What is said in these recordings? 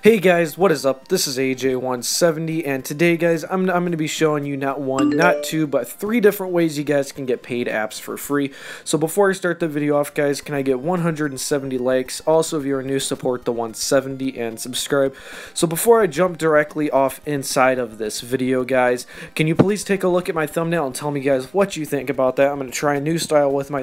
Hey guys, what is up? This is AJ170, and today guys, I'm, I'm going to be showing you not one, not two, but three different ways you guys can get paid apps for free. So before I start the video off guys, can I get 170 likes? Also, if you're new, support the 170 and subscribe. So before I jump directly off inside of this video guys, can you please take a look at my thumbnail and tell me guys what you think about that? I'm going to try a new style with my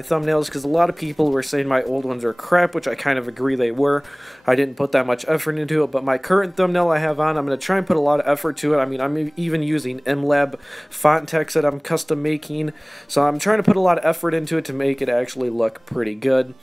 thumbnails because a lot of people were saying my old ones are crap, which I kind of agree they were. I didn't put that much effort into it, but my current thumbnail I have on, I'm going to try and put a lot of effort to it. I mean, I'm even using MLab font text that I'm custom making. So I'm trying to put a lot of effort into it to make it actually look pretty good.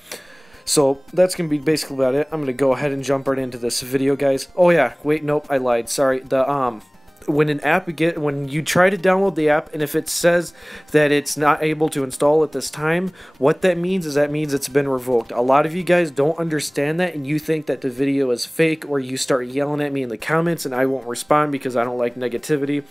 So that's going to be basically about it. I'm going to go ahead and jump right into this video, guys. Oh yeah, wait, nope, I lied. Sorry. The um when an app get when you try to download the app and if it says that it's not able to install at this time what that means is that means it's been revoked. A lot of you guys don't understand that and you think that the video is fake or you start yelling at me in the comments and i won't respond because i don't like negativity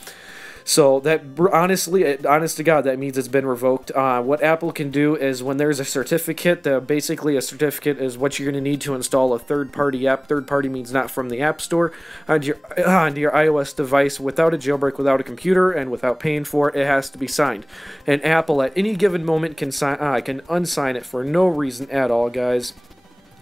so that honestly, honest to God, that means it's been revoked. Uh, what Apple can do is when there's a certificate, the, basically a certificate is what you're going to need to install a third-party app. Third-party means not from the App Store onto your, onto your iOS device without a jailbreak, without a computer, and without paying for it. It has to be signed. And Apple at any given moment can sign, uh, can unsign it for no reason at all, guys.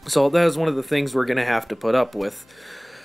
So that is one of the things we're going to have to put up with.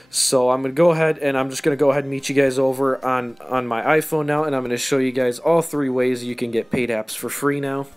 So I'm going to go ahead and I'm just going to go ahead and meet you guys over on, on my iPhone now. And I'm going to show you guys all three ways you can get paid apps for free now.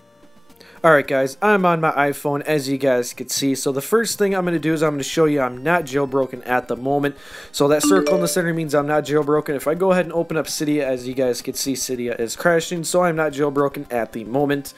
Alright guys, I'm on my iPhone as you guys can see. So the first thing I'm going to do is I'm going to show you I'm not jailbroken at the moment. So that circle in the center means I'm not jailbroken. If I go ahead and open up Cydia, as you guys can see, Cydia is crashing. So I'm not jailbroken at the moment.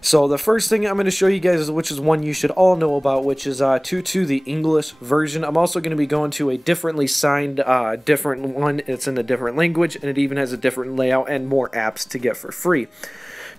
So the first thing I'm going to show you guys, is which is one you should all know about, which is uh, Tutu, the English version. I'm also going to be going to a differently signed, uh, different one. It's in a different language, and it even has a different layout and more apps to get for free.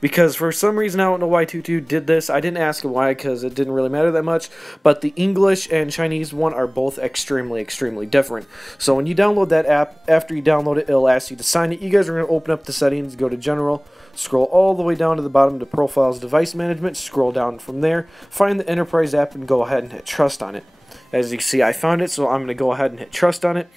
Because for some reason, I don't know why Tutu did this. I didn't ask why because it didn't really matter that much. But the English and Chinese one are both extremely, extremely different. So when you download that app, after you download it, it'll ask you to sign it. You guys are going to open up the settings, go to General, Scroll all the way down to the bottom to Profiles Device Management. Scroll down from there. Find the Enterprise app and go ahead and hit Trust on it. As you see, I found it, so I'm going to go ahead and hit Trust on it.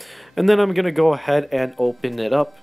And then I'm going to go ahead and open it up.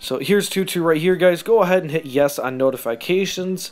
So here's Tutu right here, guys. Go ahead and hit Yes on notifications.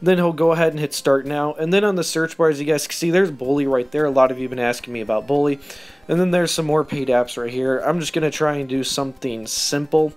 Then he'll go ahead and hit start now. And then on the search bar, as you guys can see, there's Bully right there. A lot of you have been asking me about Bully. And then there's some more paid apps right here. I'm just going to try and do something simple.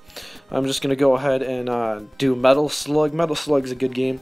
I'm just going to go ahead and uh, do Metal Slug. Metal Slug's a good game.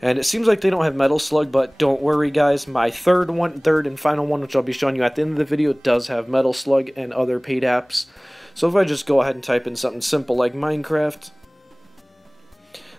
And it seems like they don't have Metal Slug, but don't worry, guys. My third one, third and final one, which I'll be showing you at the end of the video, does have Metal Slug and other paid apps. So if I just go ahead and type in something simple like Minecraft,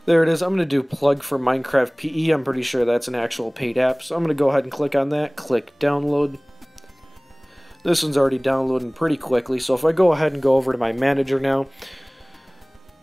there it is. I'm going to do plug for Minecraft PE. I'm pretty sure that's an actual paid app. So I'm going to go ahead and click on that. Click download. This one's already downloading pretty quickly. So if I go ahead and go over to my manager now,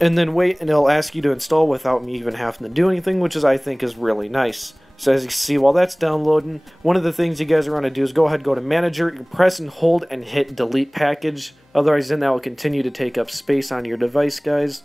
and then wait, and it'll ask you to install without me even having to do anything, which is I think is really nice. So as you see, while that's downloading, one of the things you guys are going to do is go ahead, go to Manager, press and hold and hit Delete Package. Otherwise, then that will continue to take up space on your device, guys.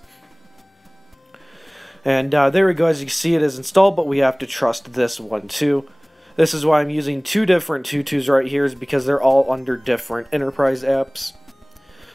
And uh, there we go, as you can see it is installed, but we have to trust this one too. This is why I'm using two different tutus right here, is because they're all under different enterprise apps.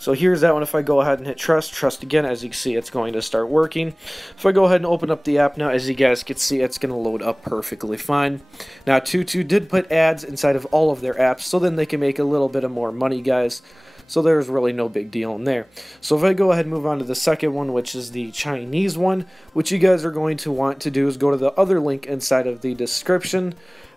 So here's that one. If I go ahead and hit trust, trust again, as you can see, it's going to start working. If I go ahead and open up the app now, as you guys can see, it's going to load up perfectly fine. Now, Tutu did put ads inside of all of their apps, so then they can make a little bit of more money, guys. So there's really no big deal in there. So if I go ahead and move on to the second one, which is the Chinese one, what you guys are going to want to do is go to the other link inside of the description,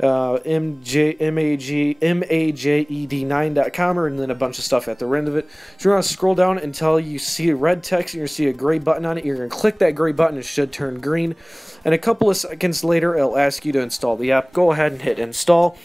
uh, MJ, MAG, MAJED9.com, and then a bunch of stuff at the end of it. So you're going to scroll down until you see a red text and you see a gray button on it. You're going to click that gray button. It should turn green. And a couple of seconds later, it'll ask you to install the app. Go ahead and hit install.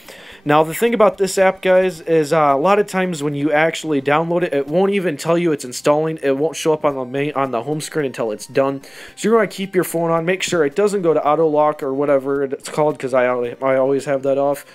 Now, the thing about this app, guys, is uh, a lot of times when you actually download it, it won't even tell you it's installing. It won't show up on the main on the home screen until it's done. So you're going to keep your phone on. Make sure it doesn't go to auto lock or whatever it's called because I, I always have that off.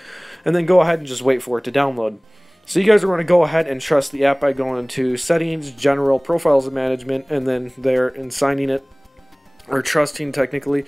And then go ahead and just wait for it to download. So you guys are going to go ahead and trust the app by going to Settings, General, Profiles and Management, and then there and signing it or trusting technically,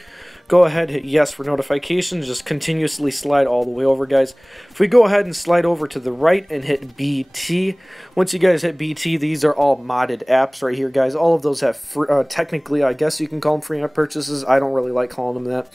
go ahead, hit yes for notifications, just continuously slide all the way over, guys. If we go ahead and slide over to the right and hit BT, once you guys hit BT, these are all modded apps right here, guys. All of those have, free, uh, technically, I guess you can call them free app purchases. I don't really like calling them that.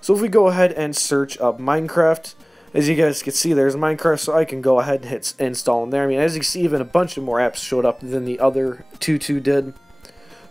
So if we go ahead and search up Minecraft, as you guys can see, there's Minecraft, so I can go ahead and hit install in there. I mean, as you can see, even a bunch of more apps showed up than the other Tutu did.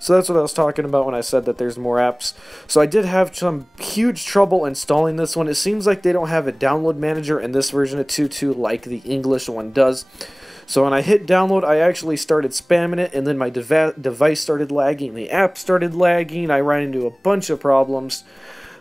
So that's what I was talking about when I said that there's more apps. So I did have some huge trouble installing this one. It seems like they don't have a download manager in this version of Tutu like the English one does. So when I hit download, I actually started spamming it, and then my dev device started lagging, the app started lagging, I ran into a bunch of problems.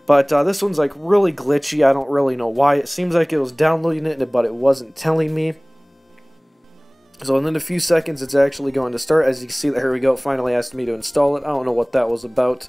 But uh, this one's like really glitchy, I don't really know why. It seems like it was downloading it, but it wasn't telling me. So in a few seconds, it's actually going to start. As you can see, here we go. It finally asked me to install it. I don't know what that was about.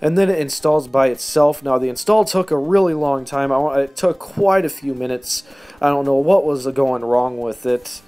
And then it installs by itself. Now, the install took a really long time. I it took quite a few minutes. I don't know what was going wrong with it.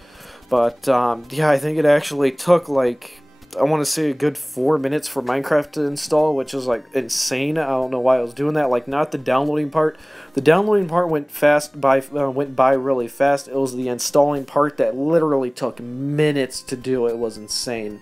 But, um, yeah, I think it actually took, like, I want to say a good four minutes for Minecraft to install, which is like insane. I don't know why I was doing that. Like not the downloading part. The downloading part went fast by uh, went by really fast. It was the installing part that literally took minutes to do. It was insane.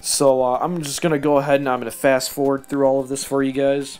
So uh, I'm just gonna go ahead and I'm gonna fast forward through all of this for you guys.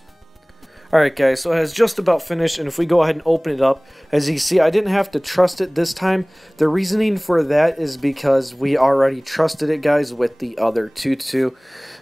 Alright guys, so it has just about finished, and if we go ahead and open it up, as you see, I didn't have to trust it this time. The reasoning for that is because we already trusted it, guys, with the other Tutu.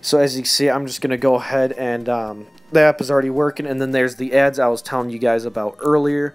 So as you see, I'm just going to go ahead and um, the app is already working, and then there's the ads I was telling you guys about earlier,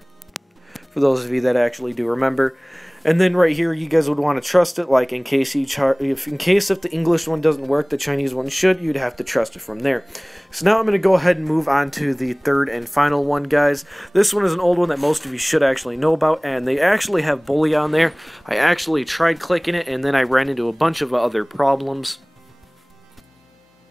for those of you that actually do remember. And then right here, you guys would want to trust it, like in case you if in case if the English one doesn't work, the Chinese one should, you'd have to trust it from there. So now I'm going to go ahead and move on to the third and final one, guys. This one is an old one that most of you should actually know about, and they actually have Bully on there. I actually tried clicking it, and then I ran into a bunch of other problems.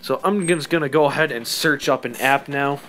So I'm just going to go ahead and search up an app now.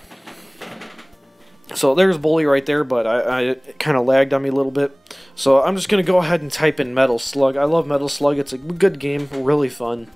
So there's Bully right there, but I, I kind of lagged on me a little bit. So I'm just going to go ahead and type in Metal Slug. I love Metal Slug. It's a good game, really fun.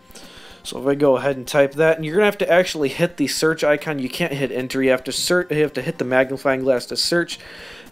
So if I go ahead and type that, and you're going to have to actually hit the search icon. You can't hit enter. You have to search. You have to hit the magnifying glass to search.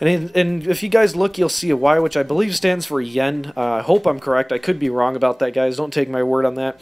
And, and if you guys look, you'll see a Y, which I believe stands for yen. Uh, I hope I'm correct. I could be wrong about that, guys. Don't take my word on that.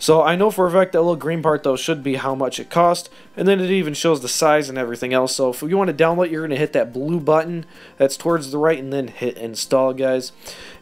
So I know for a fact that little green part though should be how much it cost, and then it even shows the size and everything else. So if you want to download, you're going to hit that blue button that's towards the right, and then hit install, guys.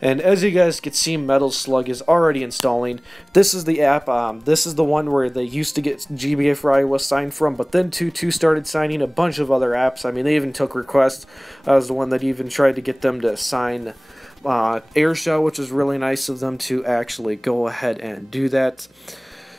And as you guys can see, Metal Slug is already installing. This is the app. Um, this is the one where they used to get GBA for iOS signed from, but then Tutu started signing a bunch of other apps. I mean, they even took requests. I was the one that even tried to get them to sign uh, AirShou, which is really nice of them to actually go ahead and do that.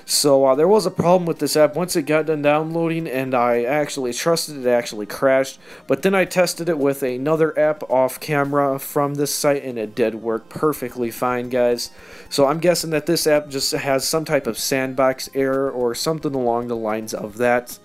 So uh, there was a problem with this app once it got done downloading and I actually trusted it actually crashed. But then I tested it with another app off camera from this site and it did work perfectly fine guys. So I'm guessing that this app just has some type of sandbox error or something along the lines of that.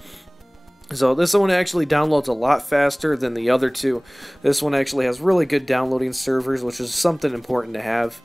So this one actually downloads a lot faster than the other two. This one actually has really good downloading servers, which is something important to have.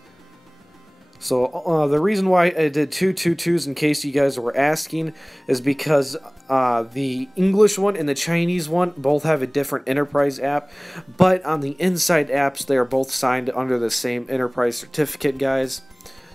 So uh, the reason why I did two Tutus, in case you guys were asking, is because uh, the English one and the Chinese one both have a different enterprise app, but on the inside apps they are both signed under the same enterprise certificate, guys.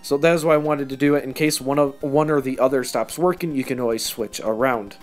So that is why I wanted to do it. In case one of one or the other stops working, you can always switch around.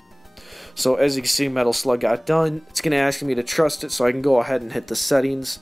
So as you can see, Metal Slug got done. It's going to ask me to trust it, so I can go ahead and hit the settings.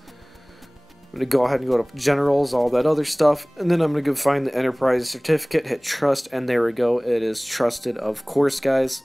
I'm going to go ahead and go to generals, all that other stuff, and then I'm going to go find the enterprise certificate, hit trust, and there we go. It is trusted, of course, guys.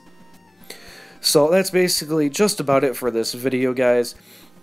So that's basically just about it for this video, guys.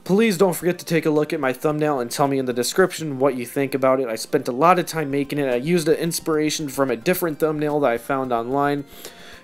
Please don't forget to take a look at my thumbnail and tell me in the description what you think about it. I spent a lot of time making it. I used an inspiration from a different thumbnail that I found online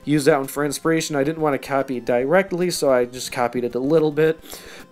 use that one for inspiration. I didn't want to copy directly, so I just copied it a little bit.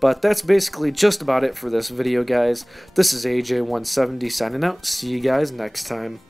But that's basically just about it for this video, guys. This is AJ170 signing out. See you guys next time.